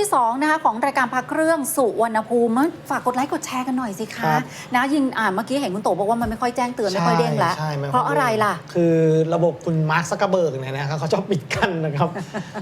ที่2นะคะของรายการพักเครื่องสุวรรณภูมิฝากกดไลค์กดแชร์กันหน่อยสิครัคะบนะยิงอ่าเมื่อกี้เห็นคุณโตบอกว่ามันไม่ค่อยแจ้งเตือนไม่ค่อยเด้งแล้วใช่ใช่ม่เพราะอะไรล่ะ คือระบบคุณมาร์คซักเกอร์เบิร์กเนี่ยนะครับเขาชอบปิดกั้นนะครับ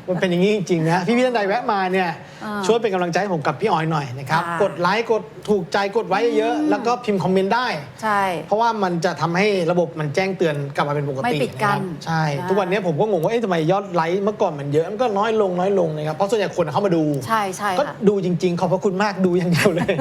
มันเป็นอย่างนี้จริงๆนะพี่พี่ท่านใดแวะมาเนี่ยอ่าช่วยเป็นกำลังใจให้ผมกับพี่ออยหน่อยนะครับค่ะกดไลค์กดถูกใจกดไว้เยอะๆแล้วก็พิมพ์คอมเมนต์ได้ใช่เพราะว่ามันจะทำให้ระบบมันแจ้งเตือนกลับมาเป็นปกติไม่ปิดกั้นนะครับใช่อ่าทุกวันนี้ผมก็งงว่าเอ๊ะทำไมยอดไลค์เมื่อก่อนมันเยอะมันก็น้อยลงน้อยลงนะครับเพราะส่วนใหญ่คนเข้ามาดูใช่ใช่ก็ค่ะ ดูจริง ๆ ขอบพระคุณมากดูอย่างเดียวเลย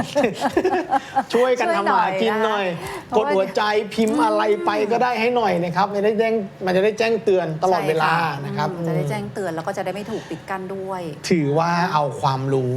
ช่วยกันช่วยทำหน่มาอยกินนะคะหน่อยเพกราะดว่าหัวใจพิมพ์อะไรไปก็ได้ให้หน่อยนะครับมันจะได้แจ้งมันจะได้แจ้งเตือนตลอดเวลาใช่นะครับอืมจะได้แจ้งเตือนแล้วก็จะได้ไม่ถูกปิดกั้นด้วย ถือว่าเอาความรู้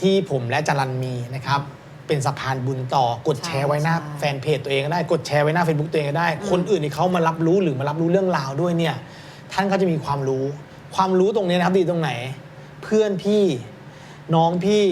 ที่ผมและจรันมีนะครับ เป็นสะพานบุญต่อกดแชร์ไว้หน้าใช่แฟนเพจตัวเองก็ได้กดแชร์ไว้หน้า Facebook ตัวเองก็ได้อืมคนอื่นที่เขามารับรู้หรือมารับรู้เรื่องราวด้วยเนี่ย ท่านก็จะมีความรู้ ความรู้ตรงนี้นะครับดีตรงไหน เพื่อนพี่ น้องพี่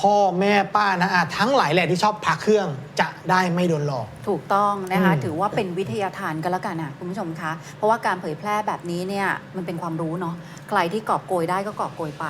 พ่อแม่ป้านะอาทั้งหลายแหละที่ชอบพักเครื่องจะได้ไม่โดนหลอก ถูกต้องนะคะ อืม ถือว่าเป็นวิทยาทานกันแล้วกันนะคุณผู้ชมคะ เพราะว่าการเผยแพร่แบบนี้เนี่ยมันเป็นความรู้เนาะใครที่กอบโกยได้ก็กอบโกยไป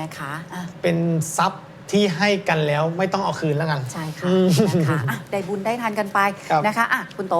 นะคะอะเป็นทรัพย์ที่ให้กันแล้วไม่ต้องเอาคืนแล้วกัน ใช่ค่ะอืมนะคะอะได้บุญได้ทานกันไปครับ นะคะอะคุณโต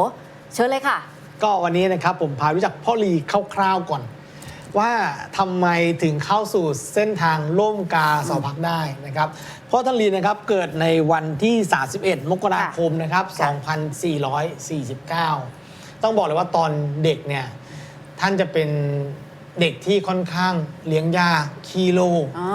เชิญเลยค่ะ ก็วันนี้นะครับผมพารู้จักพ่อลีคร่าวๆก่อน ว่าทำไมถึงเข้าสู่เส้นทางล่มกาสาวพักได้นะครับ เพราะท่านลีนะครับเกิดในวันที่ 31 มกราคมนะครับค่ะ2449 ต้องบอกเลยว่าตอนเด็กเนี่ยท่านจะเป็นเด็กที่ค่อนข้างเลี้ยงยากคีโลอ๋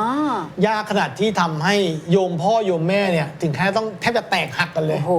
อยากขนาดที่ทำให้โยมพ่อโยมแม่เนี่ย ถึงขั้นต้องแทบจะแตกหักกันเลยโอ้โห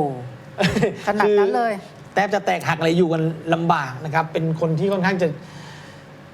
ขนาดนั้นเลยคือแทบจะแตกหักเลยอยู่กันลำบากนะครับ เป็นคนที่ค่อนข้างจะ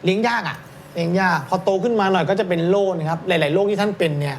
เลี้ยงยากอะ่ะเลี้ยงยากพอโตขึ้นมาหน่อยก็จะเป็นโรคนะครับ หลาย ๆ โรคที่ท่านเป็นเนี่ย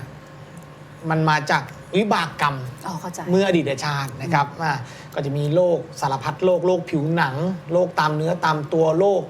มันมาจากวิบากกรรมอ๋อเข้าใจ เมื่ออดีตชาตินะครับอ่าก็จะมีโรคสารพัดโรคโรคผิวหนังโรคตามเนื้อตามตัวโรค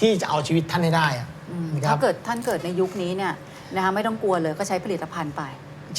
ที่จะเอาชีวิตท่านให้ได้อะอืมนะครัถ้าบ เกิดท่านเกิดในยุคนี้เนี่ยนะคะไม่ต้องกลัวเลยก็ใช้ผลิตภัณฑ์ไป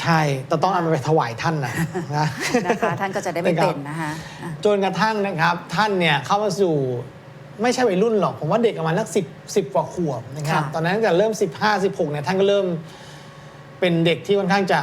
ใช่แต่ต้องเอามันไปถวายท่านนะนะ นะคะ ท่านก็จะได้ไม่เป็นนะคะอะจนกระทั่งนะครับท่านเนี่ยเข้ามาสู่ ไม่ใช่วัยรุ่นหรอก ผมว่าเด็กประมาณสักสิบสิบกว่าขวบนะครับ ค่ะตอนนั้นจะเริ่ม15 16เนี่ยท่านก็เริ่มเป็นเด็กที่ค่อนข้างจะ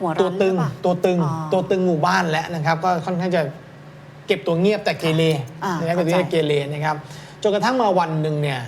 หัวตัวร้อนตึงหรือเปล่าตัวตึงอ๋อตัวตึงหมู่บ้านแล้วนะครับ ก็ค่อนข้างจะเก็บตัวเงียบแต่เกเรอ่านะครับเป็นตัวเข้าใจเกเรนะครับจนกระทั่งมาวันหนึ่งเนี่ย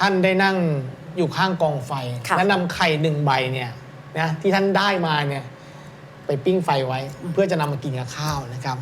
ท่านได้นั่งอยู่ข้างกองไฟ ค่ะ และนำไข่หนึ่งใบเนี่ยนะที่ท่านได้มาเนี่ยไปปิ้งไฟไว้ เพื่อจะนำมากินกับข้าวนะครับ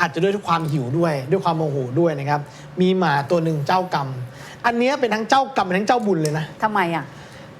อาจจะด้วยความหิวด้วย ด้วยความโมโหด้วยนะครับ มีหมาตัวหนึ่งเจ้ากรรม อันเนี้ยเป็นทั้งเจ้ากรรมเป็นทั้งเจ้าบุญเลยนะ ทำไมอะ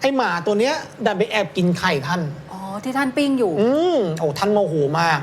ไอหมาตัวเนี้ยดันไปแอบกินไข่ท่าน อ๋อ ที่ท่านปิ้งอยู่ อืมโอ้ท่านโมโหมาก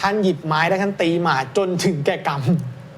ท่านหยิบไม้แล้วท่านตีหมาจนถึงแก่กรรม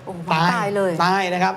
โอ้หมาตายเลย ตายนะครับ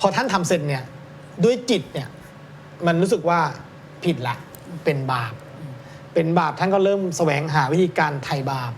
พอท่านทำเสร็จเนี่ย ด้วยจิตเนี่ย มันรู้สึกว่าผิดละ เป็นบาป เป็นบาปท่านก็เริ่มแสวงหาวิธีการไถ่บาป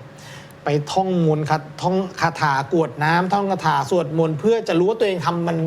ไปท่องมนต์คาท่องคาถากรวดน้ำท่องคาถาสวดมนต์เพื่อจะรู้ว่าตัวเองทำมัน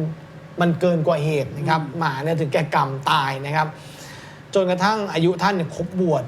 มันเกินกว่าเหตุนะครับหมาเนี่ยถึงแก่กรรมตายนะครับ จนกระทั่งอายุท่านเนี่ยครบบวช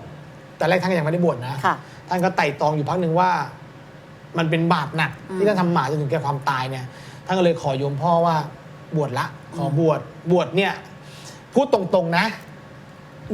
แต่แรกท่านก็ยังไม่ได้บวชนะค่ะท่านก็ไต่ตรองอยู่พักหนึ่งว่า มันเป็นบาปหนักอืมที่ท่านทำหมาจนถึงแก่ความตายเนี่ยท่านก็เลยขอโยมพ่อว่าบวชละ ขอบวชบวชเนี่ยพูดตรงๆนะ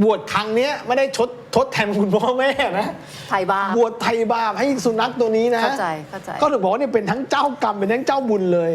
บวชครั้งเนี้ยไม่ได้ชด ทดแทนคุณพ่อแม่นะไทยบาปบวชไทยบาปให้สุนัขตัวนี้นะเข้าใจเข้าใจก็ถึงบอกว่าเนี่ยเป็นทั้งเจ้ากรรมเป็นทั้งเจ้าบุญเลย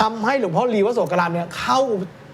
ทำให้หลวงพ่อลีวโสกรามเนี่ยเข้า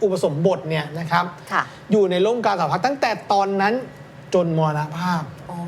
อุปสมบทเนี่ยนะครับค่ะอยู่ในร่มกาสาวพักตั้งแต่ตอนนั้นจนมรณภาพอ๋อ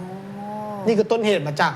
นี่คือต้นเหตุมาจาก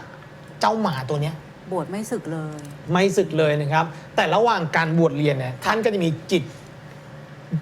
เจ้าหมาตัวเนี้ยบวชไม่สึกเลย ไม่ศึกเลยนะครับ แต่ระหว่างการบวชเรียนเนี่ยท่านก็จะมีจิต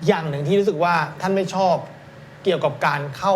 อย่างหนึ่งที่รู้สึกว่าท่านไม่ชอบเกี่ยวกับการเข้า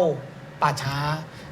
ป่าช้า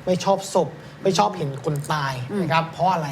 ไม่ชอบศพ ไม่ชอบเห็นคนตายอืมนะครับ เพราะอะไร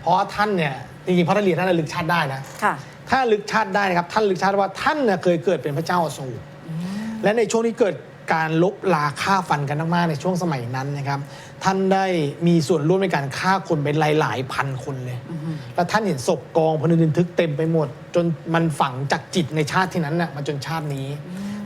เพราะว่าท่านเนี่ยจริงๆเพราะท่านเรียนท่านระลึกชาติได้นะค่ะ ถ้าระลึกชาติได้นะครับท่านระลึกชาติว่าท่านเนี่ยเคยเกิดเป็นพระเจ้าอโศกและในช่วงที่เกิดการลบลาฆ่าฟันกันมากๆในช่วงสมัยนั้นนะครับ ท่านได้มีส่วนร่วมในการฆ่าคนเป็นหลายๆพันคนเลย แล้วท่านเห็นศพกองพนึกทึกเต็มไปหมด จนมันฝังจากจิตในชาติที่นั้นน่ะมาจนชาตินี้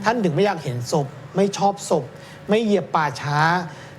ท่านถึงไม่อยากเห็นศพไม่ชอบศพ ไม่เหยียบป่าช้า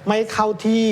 ไม่เข้าที่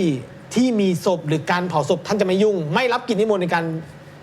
ที่มีศพหรือการเผาศพท่านจะไม่ยุ่ง ไม่รับกิจนิมนต์ในการ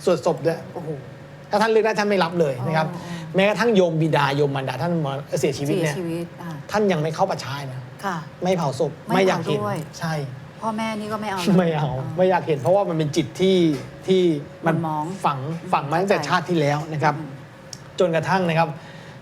สวดศพด้วยโอ้โหถ้าท่านเลือกได้ท่านไม่รับเลยนะครับอ๋อแม้กระทั่งโยมบิดาโยมมารดาท่านมาเสียชีวิตเสียเนี่ยชีวิตอ่าท่านยังไม่เข้าประชายนะค่ะ ไม่เผาศพไม่ไม่อยากเห็นเผาด้วย ใช่ พ่อแม่นี่ก็ไม่เอาไม่เอาไม่อยากเห็นเพราะว่ามันเป็นจิตที่ที่มันมันมองฝังฝังมาตั้งแต่เข้าใจชาติที่แล้วนะครับอืมจนกระทั่งนะครับ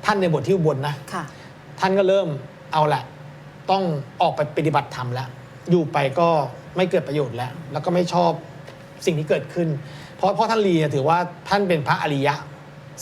ท่านในบทที่อุบลนะ ค่ะ ท่านก็เริ่มเอาละ ต้องออกไปปฏิบัติธรรมแล้ว อยู่ไปก็ไม่เกิดประโยชน์แล้ว แล้วก็ไม่ชอบสิ่งที่เกิดขึ้น เพราะเพราะท่านลีเนี่ยถือว่าท่านเป็นพระอริยะ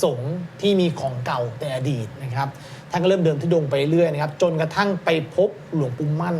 สงฆ์ที่มีของเก่าแต่อดีตนะครับท่านก็เริ่มเดินทุดงค์ไปเรื่อยนะครับ จนกระทั่งไปพบหลวงปู่มั่น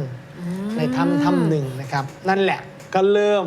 ในถ้ำถ้ำหนึ่งนะครับ นั่นแหละก็เริ่ม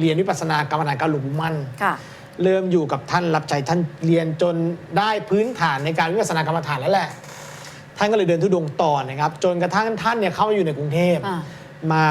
เรียนวิปัสสนากรรมฐานกับหลวงปู่มั่นค่ะเริ่มอยู่กับท่านรับใจท่านเรียนจนได้พื้นฐานในการวิปัสสนากรรมฐานแล้วแหละ ท่านก็เลยเดินทุดงค์ต่อนะครับ จนกระทั่งท่านเนี่ยเข้ามาอยู่ในกรุงเทพอ่ามา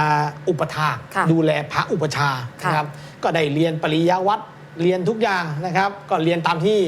อุปถากค่ะดูแลพระอุปชฌาย์ค่ะนะครับ ก็ได้เรียนปริยวัตรเรียนทุกอย่างนะครับ ก็เรียนตามที่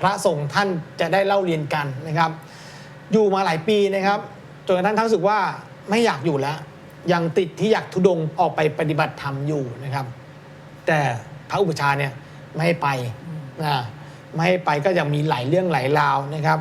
พระสงฆ์ท่านจะได้เล่าเรียนกันนะครับ อยู่มาหลายปีนะครับจนกระทั่งท่านรู้สึกว่าไม่อยากอยู่แล้ว ยังติดที่อยากทุดงค์ออกไปปฏิบัติธรรมอยู่นะครับ แต่พระอุปชฌาย์เนี่ยไม่ให้ไปนะไม่ให้ไปก็ยังมีหลายเรื่องหลายราวนะครับ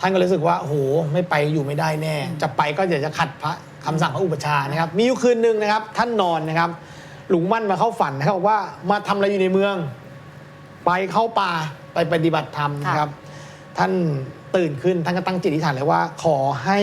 ท่านก็เลยรู้สึกว่าโอ้โหไม่ไปอยู่ไม่ได้แน่ จะไปก็อยากจะขัดพระคำสั่งพระอุปชฌาย์นะครับ มีอยู่คืนหนึ่งนะครับ ท่านนอนนะครับ หลวงมั่นมาเข้าฝันนะครับบอกว่ามาทำอะไรอยู่ในเมือง ไปเข้าป่าไปปฏิบัติธรรมนะครับ ท่านตื่นขึ้นท่านก็ตั้งจิตอธิษฐานเลยว่า ขอให้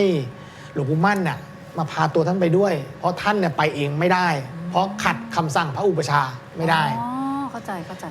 หลวงปู่มั่นน่ะมาพาตัวท่านไปด้วย เพราะท่านเนี่ยไปเองไม่ได้ เพราะขัดคำสั่งพระอุปชฌาย์ไม่ได้ อ๋อเข้าใจเข้าใจ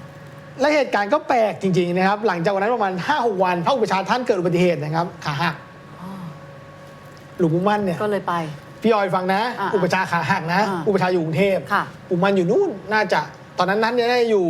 และเหตุการณ์ก็แปลกจริงๆนะครับ หลังจากวันนั้นประมาณ5 6วันพระอุปชฌาย์ท่านเกิดอุบัติเหตุนะครับขาหักอ๋อหลวงปู่มั่นเนี่ยก็เลยไป พี่ออยฟังนะ อ่าอุปชฌาย์ขาหักนะ อ่าอุปชฌาย์อยู่กรุงเทพค่ะ อุมันอยู่นู่นน่าจะ ตอนนั้นนั้นเนี่ยน่าจะอยู่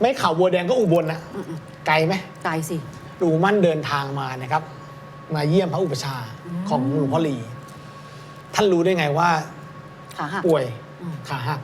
ไม่เข่าวบัวแดงก็อุบลนะอืมไกลไหมๆไกลสิ หลวงปู่มั่นเดินทางมานะครับ มาเยี่ยมพระอุปชฌาย์อืมของหลวงพ่อลี ท่านรู้ได้ไงว่า ขาหัก ป่วยอืม ขาหัก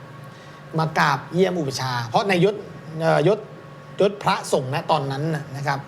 มากราบเยี่ยมอุปชฌาย์เพราะในยศเอ่อยศ ยศพระสงฆ์นะตอนนั้นน่ะนะครับ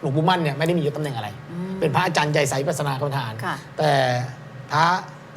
หลวงปู่มั่นเนี่ยไม่ได้มียศตำแหน่งอะไร อืม เป็นพระอาจารย์ใจใสปัสนากรรมฐาน ค่ะ แต่พระ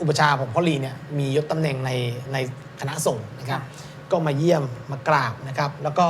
อุปชฌาย์ของพ่อลีเนี่ยมียศตำแหน่งในในคณะสงฆ์นะครับ ค่ะ ก็มาเยี่ยมมากราบนะครับ แล้วก็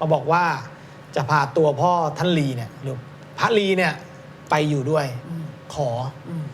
มาบอกว่าจะพาตัวพ่อท่านลีเนี่ยหรือพระลีเนี่ยไปอยู่ด้วยอืมขอ อืม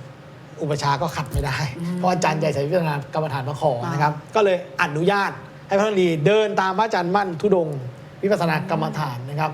อุปชฌาย์ก็ขัดไม่ได้ อืมเพราะอาจารย์ใจใสพิจารณากรรมฐานมาขออ่านนะครับ ก็เลยอนุญาตให้พระลีเดินตามพระอาจารย์มั่นทุดงค์ วิปัสสนากรรมฐานนะครับ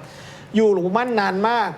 อยู่หลวงปู่มั่นนานมาก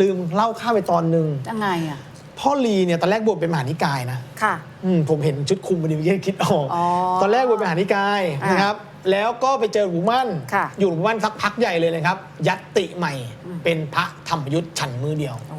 ลืมเล่าข้ามไปตอนหนึ่งยังไงอะ พ่อลีเนี่ยตอนแรกบวชเป็นมหานิกายนะค่ะ อืมผมเห็นชุดคุมพอดีเมื่อกี้คิดออก อ๋อตอนแรกบวชเป็นมหานิกายอ่านนะครับ แล้วก็ไปเจอหลวงปู่มั่น ค่ะ อยู่หลวงปู่มั่นสักพักใหญ่เลยนะครับ ยัตติใหม่อืมเป็นพระธรรมยุทธ์ฉันมือเดียว โอ้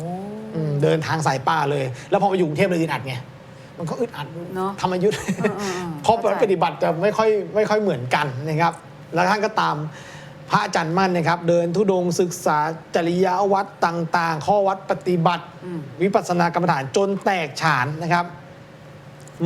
อืมเดินทางสายป่าเลย แล้วพอมาอยู่กรุงเทพเลยอึดอัดไง มันก็อึดอัดเนอะธรรมยุทธ์เออเออเออเพราะเข้าใจ ปฏิบัติจะไม่ค่อยไม่ค่อยเหมือนกันนะครับ แล้วท่านก็ตาม พระอาจารย์มั่นนะครับ เดินทุดงค์ศึกษาจริยวัดต่าง ๆ ข้อวัดปฏิบัติอืมวิปัสสนากรรมฐานจนแตกฉานนะครับ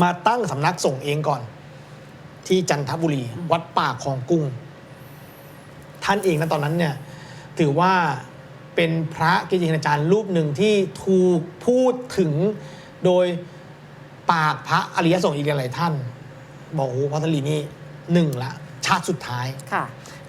มาตั้งสำนักส่งฆ์เองก่อน ที่จันทบุรี วัดป่าคลองกุ้ง ท่านเองนะตอนนั้นเนี่ยถือว่าเป็นพระกิจิอาจารย์รูปหนึ่งที่ถูกพูดถึงโดยปากพระอริยสงฆ์อีกหลายๆท่าน บอกโอ้โหพระทลีนี่หนึ่งละชาติสุดท้าย ค่ะ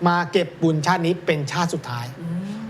มาเก็บบุญชาตินี้เป็นชาติสุดท้าย อืม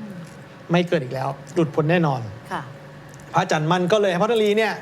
ไม่เกิดอีกแล้ว หลุดพ้นแน่นอน ค่ะ พระอาจารย์มั่นก็เลยให้พระทลีเนี่ย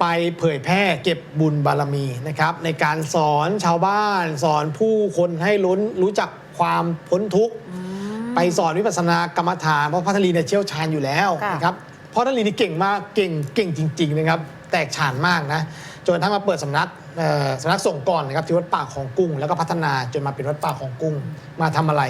ไปเผยแพร่เก็บบุญบารมีนะครับ ในการสอนชาวบ้าน สอนผู้คนให้ล้นรู้จักความพ้นทุกข์ อืม ไปสอนวิปัสสนากรรมฐานเพราะพระทลีเนี่ยเชี่ยวชาญอยู่แล้วค่ะ นะครับเพราะทลีนี่เก่งมากเก่งเก่งจริง ๆ นะครับ แตกฉานมากนะ จนกระทั่งมาเปิดสำนักเอ่อสำนักส่งฆ์ก่อนนะครับที่วัดป่าของกุ้ง แล้วก็พัฒนาจนมาเป็นวัดป่าของกุ้ง มาทำอะไร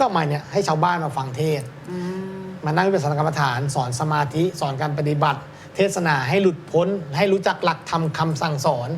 ก็มาเนี่ยให้ชาวบ้านมาฟังเทศน์อืมมานั่งวิปัสสนากรรมฐาน สอนสมาธิ สอนการปฏิบัติ เทศนาให้หลุดพ้น ให้รู้จักหลักธรรมคำสั่งสอน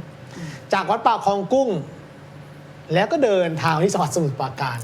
จากวัดป่าคลองกุ้ง แล้วก็เดินทางที่จังหวัดสมุทรปราการ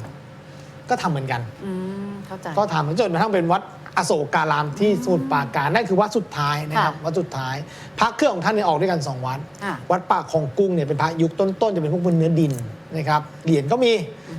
ก็ทำเหมือนกันอืมเข้าใจก็ทำจนกระทั่งเป็นวัด อโศการามที่สมุทรปราการนั่นคือวัดสุดท้ายนะครับค่ะวัดสุดท้าย พระเครื่องของท่านเนี่ยออกด้วยกันสองวัด อะ วัดป่าคลองกุ้งเนี่ยเป็นพระยุคต้นๆจะเป็นพวกบนเนื้อดินนะครับเหรียญก็มี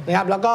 นะครับแล้วก็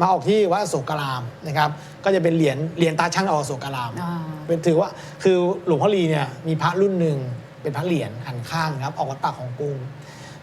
มาออกที่วัดอโศการามนะครับก็จะเป็นเหรียญเหรียญตาช่างออกอโศการาม อ่า เป็นถือว่าคือหลวงพ่อลีเนี่ยมีพระรุ่นหนึ่งเป็นพระเหรียญหันข้างนะครับออกวัดป่าของกุ้ง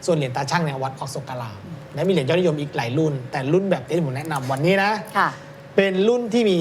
ส่วนเหรียญตาช่างเนี่ยวัดออกโศการามและมีเหรียญยอดนิยมอีกหลายรุ่น แต่รุ่นแบบที่ผมแนะนำวันนี้นะ ค่ะ เป็นรุ่นที่มี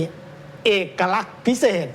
เอกลักษณ์พิเศษ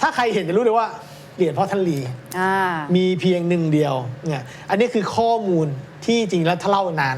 ถ้าใครเห็นจะรู้เลยว่าเหรียญพ่อท่านลีอ่า มีเพียงหนึ่งเดียวเนี่ยอันนี้คือข้อมูลที่จริงแล้วถ้าเล่านาน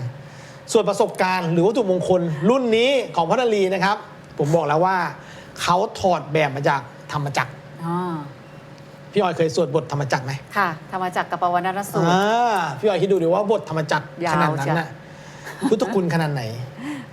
ส่วนประสบการณ์หรือวัตถุมงคลรุ่นนี้ของพ่อท่านลีนะครับ ผมบอกแล้วว่าเขาถอดแบบมาจากธรรมจักรอ๋อพี่ออยเคยสวดบทธรรมจักรไหม ค่ะ ธรรมจักรกับปวนรสูตร อ่าพี่ออยคิดดูดิว่าบทธรรมจักรยาวขนาดนั้นจ้ะ น่ะพุทธคุณขนาดไหน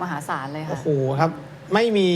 มหาศาลเลยโอ้ค่ะ โหครับ ไม่มี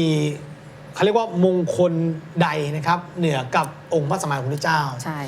เขาเรียกว่ามงคลใดนะครับ เหนือกับองค์พระสัมมาสัมพุทธเจ้า ใช่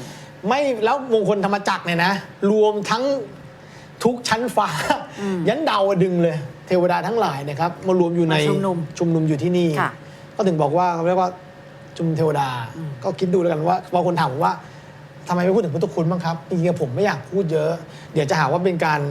ไม่แล้วมงคลธรรมจักรเนี่ยนะ รวมทั้งทุกชั้นฟ้า อืมยันดาวดึงเลย เทวดาทั้งหลายนะครับมารวมอยู่ในมาชุมนุมชุมนุมอยู่ที่นี่ ค่ะก็ถึงบอกว่าเขาเรียกว่าชุมนุมเทวดา อืม ก็คิดดูแล้วกันว่าบางคนถามผมว่าทำไมไม่พูดถึงพุทธคุณบ้างครับจริงๆผมไม่อยากพูดเยอะ เดี๋ยวจะหาว่าเป็นการ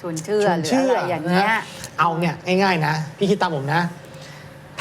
ชวนเชื่อชวนหรือเชื่ออะไรอย่างเงี้ยนะเอาเนี่ยง่ายๆนะ พี่คิดตามผมนะ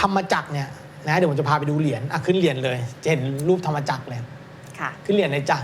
ธรรมจักรเนี่ยนะเดี๋ยวผมจะพาไปดูเหรียญอะขึ้นเหรียญเลยจะเห็นรูปธรรมจักรเลยค่ะขึ้นเหรียญเลยจ้ะ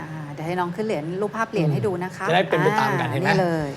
อ่าเดี๋ยวให้น้องขึ้นเหรียญรูปภาพเหรียญให้ดูนะคะจะได้เป็นไปตามกันเห็นไหมนี่เลย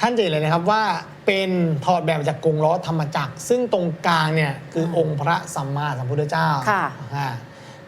ท่านจะเห็นเลยนะครับว่าเป็นถอดแบบมาจากกรงล้อธรรมจักร ซึ่งตรงกลางเนี่ยคือองค์พระสัมมาสัมพุทธเจ้าค่ะ อ่า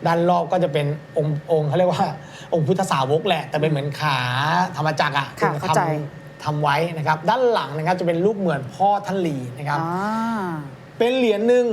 ด้านรอบก็จะเป็นองค์องค์เขาเรียกว่า องค์พุทธสาวกแหละ แต่เป็นเหมือนขาธรรมจักรอะค่ะคือเข้าใจ ทำทำไว้นะครับ ด้านหลังนะครับจะเป็นรูปเหมือนพ่อท่านหลีนะครับ อ่า เป็นเหรียญหนึ่ง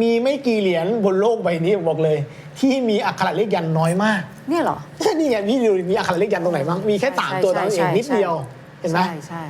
มีไม่กี่เหรียญบนโลกใบนี้ผมบอกเลย ที่มีอักขระเลขยันต์น้อยมากเนี่ยเหรอนี่ไงพี่ดูมีอักขระเลขยันต์ตรงไหนบ้างมีแค่สามใช่ตัวเท่านั้นเอใช่งนิดใช่เดียวเห็นไหมใช่ใช่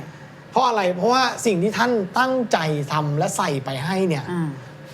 เพราะอะไรเพราะว่าสิ่งที่ท่านตั้งใจทำและใส่ไปให้เนี่ยอ่า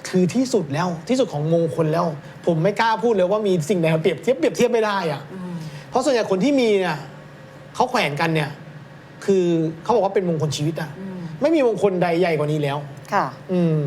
คือที่สุดแล้วที่สุดของมงคลแล้ว ผมไม่กล้าพูดเลยว่ามีสิ่งไหนมาเปรียบเทียบเปรียบเทียบไม่ได้อะอืมเพราะส่วนใหญ่คนที่มีเนี่ยเขาแขวนกันเนี่ย คือเขาบอกว่าเป็นมงคลชีวิตอะอืมไม่มีมงคลใดใหญ่กว่านี้แล้ว ค่ะอืม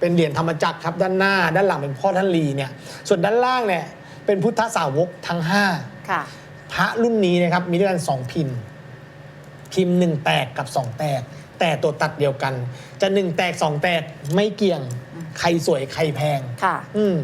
เป็นเหรียญธรรมจักรครับด้านหน้า ด้านหลังเป็นพ่อท่านลีเนี่ยส่วนด้านล่างเนี่ยเป็นพุทธสาวกทั้งห้าค่ะ พระรุ่นนี้นะครับมีด้วยกันสองพิมพ์ พิมพ์หนึ่งแตกกับสองแตก แต่ตัวตัดเดียวกัน จะหนึ่งแตกสองแตกไม่เกี่ยงใครสวยใครแพงค่ะ อืม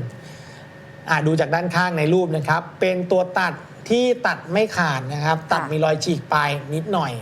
อ่าดูจากด้านข้างในรูปนะครับ เป็นตัวตัดที่ตัดไม่ขาดนะครับ ตัดมีรอยฉีกปลายนิดหน่อย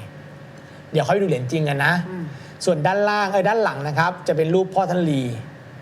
เดี๋ยวค่อยไปดูเหรียญจริงกันนะ อืม ส่วนด้านล่างเอ้ยด้านหลังนะครับ จะเป็นรูปพ่อท่านลี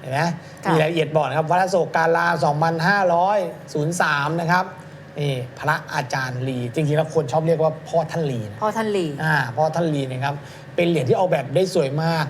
เห็นไหมค่ะมีรายละเอียดบอกนะครับวัดอโศกการา2503 นะครับนี่พระอาจารย์ลีจริงๆแล้วคนชอบเรียกว่าพ่อท่านลีนะพ่อท่านหลีอ่าพ่อท่านลีนะครับเป็นเหรียญที่ออกแบบได้สวยมาก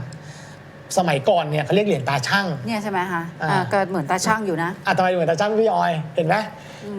สมัยก่อนเนี่ยเขาเรียกเหรียญตาช่างเนี่ยใช่ไหมคะอ่าอ่าก็เหมือนตาช่างอยู่นะอะทำไมเหมือนตาช่างพี่ออยเห็นไหม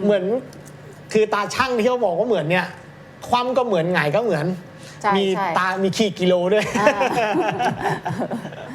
เหมือนคือตาช่างที่เขาบอกว่าเหมือนเนี่ยความก็เหมือนไงายก็เหมือน ใช่มีใช่ตา มีขีดกิโลด้วยอ่า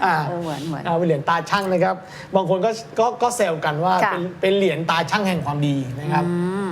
อ่าเออเหมือนเหมือนอ่าเป็นเหรียญตาช่างนะครับ บางคนก็ก็ก็แซวกันว่าค่ะ เป็นเป็นเหรียญตาช่างแห่งความดีนะครับ อืม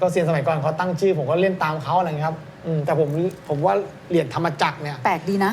ก็เซียนสมัยก่อนเขาตั้งชื่อ ผมก็เล่นตามเขาอะไรเงี้ยครับอืมแต่ผมผมว่าเหรียญธรรมจักรเนี่ย แปลกดีนะ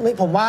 ไม่ผมว่า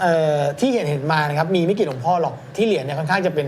เอ่อที่เห็นเห็นมานะครับมีไม่กี่หลวงพ่อหรอกที่เหรียญเนี่ยค่อนข้างจะเป็น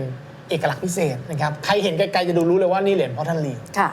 เอกลักษณ์พิเศษนะครับใครเห็นไกลๆจะดูรู้เลยว่านี่เหรียญพ่อท่านลี ค่ะ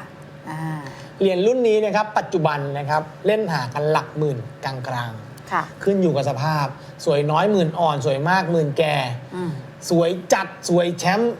อ่า เหรียญรุ่นนี้นะครับปัจจุบันนะครับเล่นหากันหลักหมื่นกลางๆค่ะขึ้นอยู่กับสภาพ สวยน้อยหมื่นอ่อน สวยมากหมื่นแก่ อืมสวยจัดสวยแชมป์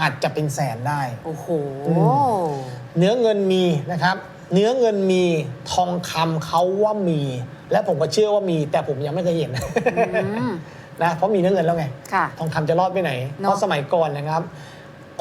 อาจจะเป็นแสนได้ โอ้โห อื เนื้อเงินมีนะครับ เนื้อเงินมีทองคำเขาว่ามี และผมก็เชื่อว่ามี แต่ผมยังไม่เคยเห็น อืม นะเพราะมีเนื้อเงินแล้วไง ค่ะ ทองคำจะรอดไปไหน เนอะ เพราะสมัยก่อนนะครับ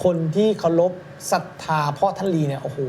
คนที่เคารพศรัทธาพ่อท่านลีเนี่ยโอ้โห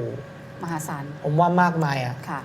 มหาศาลผมว่ามากมายอะค่ะ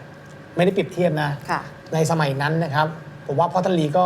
ไม่ได้เปรียบเทียบนะค่ะ ในสมัยนั้นนะครับ ผมว่าพ่อท่านลีก็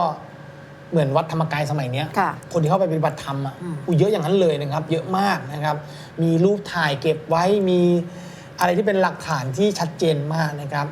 เหมือนวัดธรรมกายสมัยเนี้ย ค่ะ คนที่เข้าไปปฏิบัติธรรมอะอืม อู้เยอะอย่างนั้นเลยนะครับ เยอะมากนะครับ มีรูปถ่ายเก็บไว้มีอะไรที่เป็นหลักฐานที่ชัดเจนมากนะครับ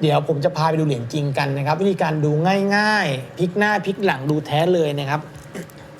เดี๋ยวผมจะพาไปดูเหรียญจริงกันนะครับ วิธีการดูง่ายๆพลิกหน้าพลิกหลังดูแท้เลยนะครับ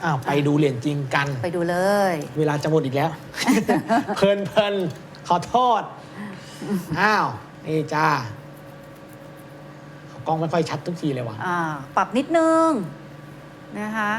อ้าวไปดูเหรียญจริงกัน ไปดูเลย เวลาจะหมดอีกแล้ว เพลินเพลินๆขอโทษ อ้าว นี่จ้ากล้องไม่ค่อยชัดทุกทีเลยว่ะอ่าปรับนิดนึงนะคะ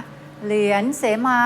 เหรียญเสมา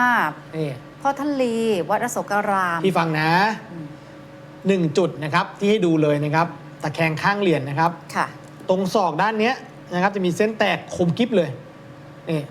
นี่พ่อท่านลีวัดอโศการาม พี่ฟังนะอืม หนึ่งจุดนะครับ ที่ให้ดูเลยนะครับตะแคงข้างเหรียญนะครับ ค่ะ ตรงศอกด้านเนี้ยนะครับ จะมีเส้นแตกคมกริบเลยนี่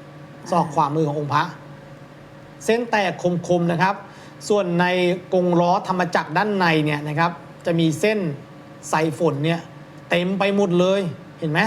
ศอกขวามือขององค์พระ เส้นแตกคมๆนะครับ ส่วนในกรงล้อธรรมจักรด้านในเนี่ยนะครับ จะมีเส้นใส่ฝนเนี่ยเต็มไปหมดเลยเห็นไหม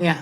เนี่ย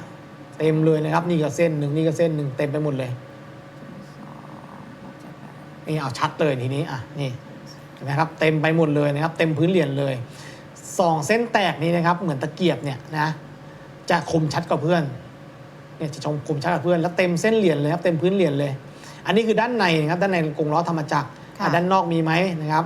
เต็มเลยนะครับนี่ก็เส้นหนึ่งนี่ก็เส้นหนึ่งเต็มไปหมดเลยนี่เอาชัดเลยทีนี้อะนี่เห็นไหมครับเต็มไปหมดเลยนะครับ เต็มพื้นเหรียญเลยสองเส้นแตกนี้นะครับ เหมือนตะเกียบเนี่ยนะจะคมชัดกว่าเพื่อนเนี่ยจะชมคมชัดกว่าเพื่อนแล้วเต็มเส้นเหรียญเลยครับเต็มพื้นเหรียญเลย อันนี้คือด้านในนะครับด้านในกรงล้อธรรมจักรค่ะอะด้านนอกมีไหมนะครับ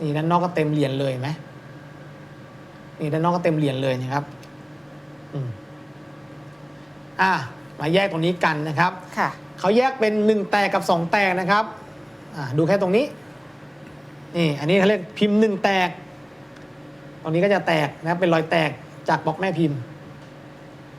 นี่ด้านนอกก็เต็มเหรียญเลยเห็นไหมนี่ด้านนอกก็เต็มเหรียญเลยนะครับอืมอะมาแยกตรงนี้กันนะครับค่ะเขาแยกเป็นหนึ่งแตกกับสองแตกนะครับอะดูแค่ตรงนี้นี่อันนี้เขาเรียกพิมพ์หนึ่งแตก ตรงนี้ก็จะแตกนะครับเป็นรอยแตกจากบล็อกแม่พิมพ์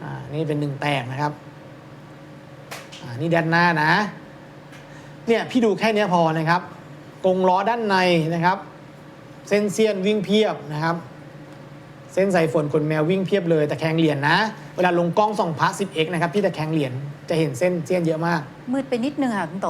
อ่านี่เป็นหนึ่งแตกนะครับอ่านี่ด้านหน้านะเนี่ยพี่ดูแค่เนี้ยพอนะครับกรงล้อด้านในนะครับ เส้นเซียนวิ่งเพียบนะครับ เส้นสายฝนขนแมววิ่งเพียบเลยแต่แคงเหรียญนะ เวลาลงกล้องส่องพระ 10x นะครับพี่ตะแคงเหรียญจะเห็นเส้นเซียนเยอะมาก มืดไปนิดนึงค่ะคุณโต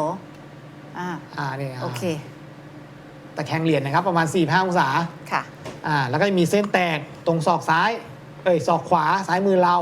อ่าอ่าเนี่ยโอเคตะแคงเหรียญนะครับประมาณ 4 5 องศาค่ะอ่าแล้วก็จะมีเส้นแตกตรงศอกซ้ายเอ้ยศอกขวาซ้ายมือเรา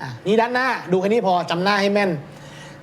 อ่านี่ด้านหน้าดูแค่นี้พอจำหน้าให้แม่น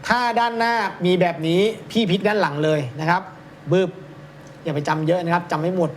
ถ้าด้านหน้ามีแบบนี้พี่พลิกด้านหลังเลยนะครับบึบอย่าไปจำเยอะนะครับจำไม่หมด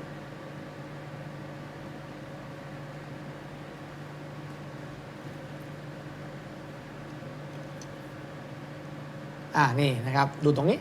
อ่านี่นะครับดูตรงนี้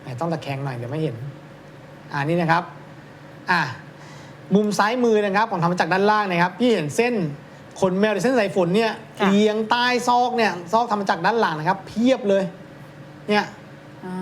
แหมต้องตะแคงหน่อยเดี๋ยวไม่เห็น อ่านี่นะครับอ่ามุมซ้ายมือนะครับของทำมาจากด้านล่างนะครับพี่เห็นเส้นขนแมวหรือเส้นสายฝนเนี่ยค่ะ เรียงใต้ซอกเนี่ยซอกทำมาจากด้านหลังนะครับ เพียบเลยเนี่ยอ่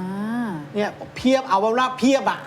าเนี่ยเพียบเอาเป็นว่าเพียบอะ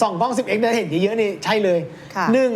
ส่องกล้อง 10x ได้เห็นเยอะๆนี่ใช่เลย ค่ะหนึ่ง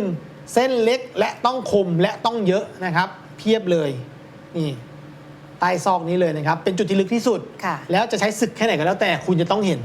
เส้นเล็กและต้องคมและต้องเยอะนะครับ เพียบเลยนี่ ใต้ซอกนี้เลยนะครับ เป็นจุดที่ลึกที่สุด ค่ะ แล้วจะใช้ศึกแค่ไหนก็แล้วแต่คุณจะต้องเห็น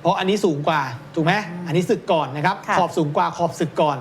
เพราะอันนี้สูงกว่าถูกไหมอันนี้ศึกก่อนนะครับ ค่ะ ขอบสูงกว่าขอบศึกก่อน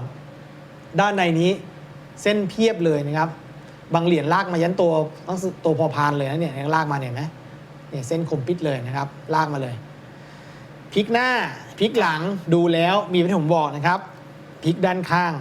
ด้านในนี้เส้นเพียบเลยนะครับ บางเหรียญลากมายันตัวต้องตัวพอพานเลยนะเนี่ยยังลากมาเนี่ยเห็นไหมเนี่ยเส้นคมปิดเลยนะครับ ลากมาเลยพลิกหน้าพลิกหลังดูแล้วมีที่ผมบอกนะครับพลิกด้านข้าง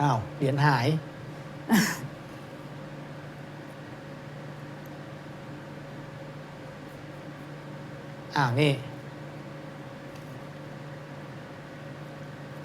อ้าวเหรียญหาย อ้าวนี่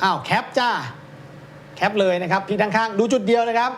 อ้าวแคปจ้า แคปเลยนะครับพลิกด้านข้างดูจุดเดียวนะครับ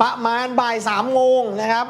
ประมาณบ่ายสามโมงนะครับ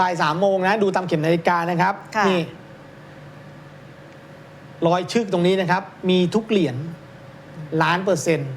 บ่ายสามโมงนะ ดูตามเข็มนาฬิกานะครับ ค่ะ นี่ รอยชึกตรงนี้นะครับ มีทุกเหรียญล้านเปอร์เซ็นต์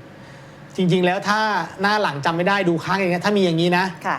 จริง ๆ แล้วถ้าหน้าหลังจำไม่ได้ดูข้างอย่างนี้ยถ้ามีอย่างนี้นะ ค่ะ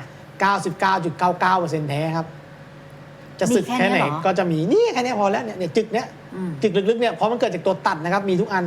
99.99%แท้ครับ จะสึกมีแค่แค่ไหนเนี้ยเหรอ ก็จะมีนี่แค่เนี้ยพอแล้วเนี่ยเนี่ยจึกเนี้ยอืม จึกลึกๆเนี่ยเพราะมันเกิดจากตัวตัดนะครับ มีทุกอัน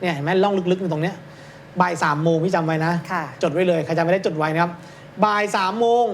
เนี่ยเห็นไหมล่องลึกๆอยู่ตรงเนี้ยบ่ายสามโมงพี่จำไว้นะ ค่ะ จดไว้เลยใครจำไม่ได้จดไว้นะครับบ่ายสามโมง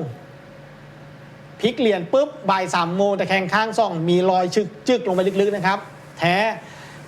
พลิกเหรียญปุ๊บบ่ายสามโมงแต่แข่งข้างซ่อง มีรอยชึกจึกลงไปลึกๆนะครับ แท้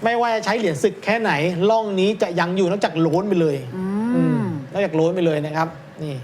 ไม่ว่าจะใช้เหรียญศึกแค่ไหนล่องนี้จะยังอยู่นอกจากโล้นไปเลยอือืมมนอกจากโล้นไปเลยนะครับ นี่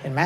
เห็นไหม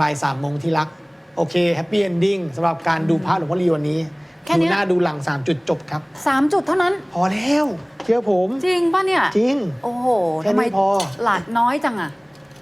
บ่ายสามโมงที่รัก โอเคแฮปปี้เอนดิ้งสำหรับการดูพระหลวงพ่อลีวันนี้แค่ดูเนี้ยหน้าดูหลังสามจุดจบครับ สามจุดเท่านั้น พอแล้วเชื่อผม จริงป่ะเนี่ย จริง โอ้โหแค่ทำไมนี้พอ หลาดน้อยจังอะ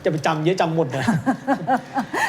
จะไปจำเยอะจำหมดนะ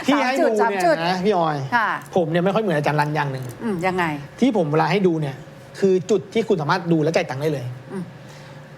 ที่ให้จุดูดสามเนี่ยจุดนะพี่ออย ค่ะ ผมเนี่ยไม่ค่อยเหมือนอาจารย์รันอย่างหนึ่ง อืมยังไง ที่ผมเวลาให้ดูเนี่ย คือจุดที่คุณสามารถดูและจ่ายตังค์ได้เลยอืม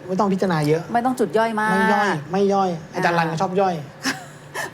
ไม่ต้องพิจารณาเยอะ ไม่ต้องจุดย่อยมาก ไม่ย่อย ไม่ย่อย อาจารย์รันก็ชอบย่อย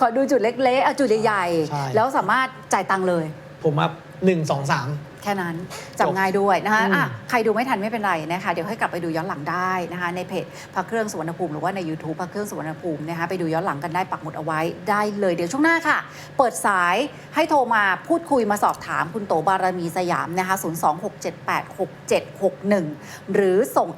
ขอดูจุดเล็กๆเอาจุดใหญ่ใช่ ๆแล้วสามารถจ่ายตังค์เลย ผมมาหนึ่งสองสาม แค่นั้นจบจำง่ายด้วยนะคะอืมอะใครดูไม่ทันไม่เป็นไรนะคะ เดี๋ยวให้กลับไปดูย้อนหลังได้นะคะในเพจพระเครื่องสุวรรณภูมิหรือว่าใน YouTube พระเครื่องสุวรรณภูมินะคะไปดูย้อนหลังกันได้ปักหมุดเอาไว้ได้เลยเดี๋ยวช่วงหน้าค่ะ เปิดสายให้โทรมาพูดคุยมาสอบถามคุณโตบารมีสยามนะคะ026786761 หรือส่ง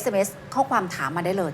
SMS ข้อความถามมาได้เลย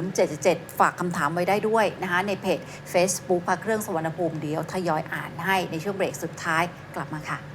4230777 ฝากคำถามไว้ได้ด้วยนะคะในเพจ Facebook พระเครื่องสุวรรณภูมิเดี๋ยวทยอยอ่านให้ในช่วงเบรกสุดท้ายกลับมาค่ะ